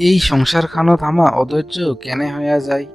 এই সংসার খানত হামা অধৈর্য কেনে হইয়া যায়?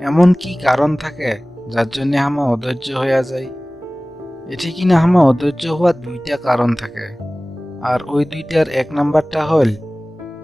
এমন কি কারণ থাকে যার জন্য হামা অধৈর্য হইয়া যায়? এটি কিনা হামা অধৈর্য হওয়ার দুইটা কারণ থাকে। আর ওই দুইটার এক নাম্বারটা হল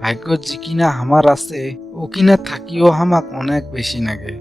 ভাগ্য যে কিনা হামার আছে, ও কিনা থাকিও হামাক অনেক বেশি নাগে।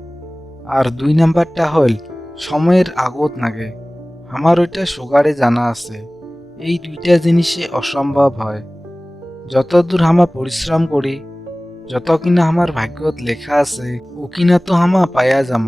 আর দুই নাম্বারটা হল সময়ের আগত নাগে। আমার ওইটা সুগারে জানা আছে, এই দুইটা জিনিসে অসম্ভব হয়। যতদূর হামা পরিশ্রম করি যত কিনা আমার ভাগ্যত লেখা আছে ও কিনা তো হামা পায়া যাম।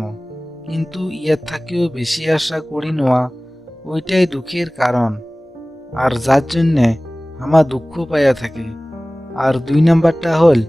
কিন্তু ইয়ার থাকিও বেশি আশা করি নোয়া ওইটাই দুঃখের কারণ আর যার জন্যে হামা দুঃখ পাইয়া থাকে। আর দুই নাম্বারটা হল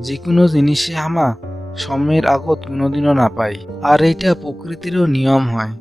যে কোনো জিনিসে হামা সময়ের আগত কোনোদিনও না পাই আর এইটা প্রকৃতিরও নিয়ম হয়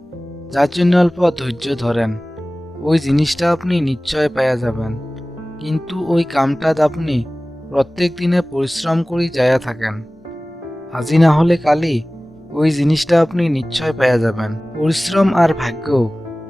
যার জন্য অল্প ধৈর্য ধরেন ওই জিনিসটা আপনি নিশ্চয় পাইয়া যাবেন। কিন্তু ওই কামটাত আপনি প্রত্যেক দিনে পরিশ্রম করি যায়া থাকেন। আজি না হলে কালি ওই জিনিসটা আপনি নিশ্চয় পাইয়া যাবেন। পরিশ্রম আর ভাগ্য,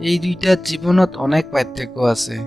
এই দুইটার জীবনত অনেক পার্থক্য আছে।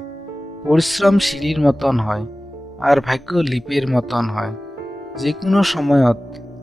পরিশ্রম সিঁড়ির মতন হয়, আর ভাগ্য লিপের মতন হয়। যে কোনো সময়ত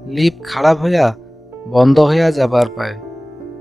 লিপ খারাপ হইয়া বন্ধ হইয়া যাবার পায়।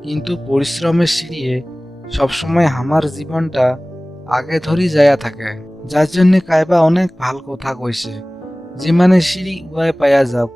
কিন্তু পরিশ্রমের সিঁড়িয়ে সবসময় আমার জীবনটা আগে ধরি যায়া থাকে, যার জন্য কাইবা অনেক ভালো কথা কইছে। যে মানে সিঁড়ি উয়ায় পায়া যাওক,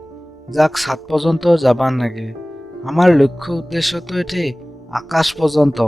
যাক সাত পর্যন্ত যাবার নাগে আমার লক্ষ্য উদ্দেশ্য তো এঠে আকাশ পর্যন্ত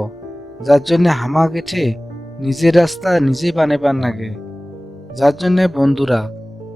যার জন্য হামাক এঠে নিজের রাস্তা নিজে বানেবার নাগে যার জন্য বন্ধুরা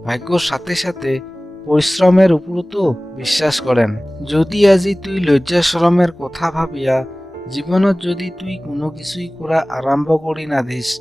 ভাগ্যর সাথে সাথে পরিশ্রমের উপরও তো বিশ্বাস করেন যদি আজি তুই লজ্জা শরমের কথা ভাবিয়া জীবনত যদি তুই কোনো কিছুই করা আরম্ভ করি না দিস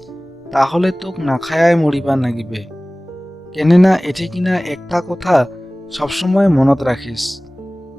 তাহলে তোক না খায়াই মরিবার নাগিবে কেননা এটি কিনা একটা কথা সবসময় মনত রাখিস।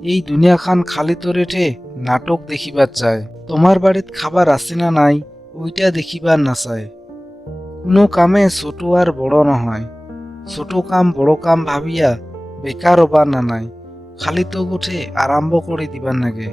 এই দুনিয়াখান খালি তোর এঠে নাটক দেখিবার চায়। তোমার বাড়িত খাবার আছে না নাই, ওইটা দেখিবার না চায়। কোনো কামে ছোট আর বড় নহয়। ছোট কাম বড় কাম ভাবিয়া বেকার হবার না নাই। খালি তো উঠে আরম্ভ করে দিবার নাগে।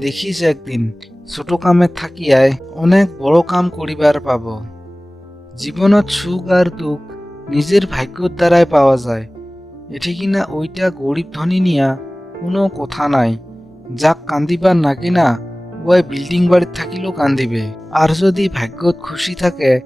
দেখিস একদিন ছোট কামে থাকিয়ায় অনেক বড় কাম করিবার পাব। জীবনত সুখ আর দুঃখ নিজের ভাগ্যর দ্বারাই পাওয়া যায়। এটি কিনা ওইটা গরিব ধনী নিয়া কোনো কথা নাই। যাক কান্দিবার না ওই বিল্ডিং বাড়িত থাকিলেও কান্দিবে। আর যদি ভাগ্যত খুশি থাকে,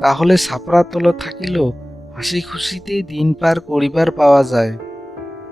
তাহলে ছাপড়া তলত থাকিলেও হাসি খুশিতে দিন পার করিবার পাওয়া যায়।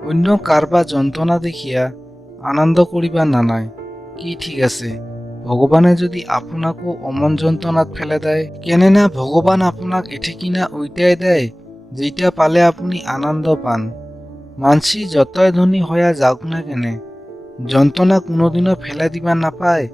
অন্য কারবা যন্ত্রণা দেখিয়া আনন্দ করিবার নানায় কি ঠিক আছে? ভগবানে যদি আপনাকও অমন যন্ত্রণাত ফেলে দেয়, কেননা ভগবান আপনাক এঠে কিনা ওইটাই দেয় যেটা পালে আপনি আনন্দ পান। মানসি যতই ধনী হইয়া যাওক না কেনে, যন্ত্রণা কোনোদিনও ফেলে দিবার না পায়,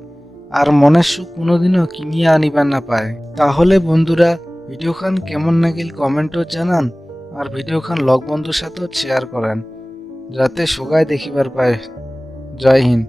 আর মনের সুখ কোনোদিনও কিনিয়া আনিবার না পায়। তাহলে বন্ধুরা, ভিডিওখান কেমন লাগিল কমেন্টও জানান, আর ভিডিওখান লগ বন্ধুর সাথেও শেয়ার করেন, যাতে সবাই দেখিবার পায়। জয় হিন্দ।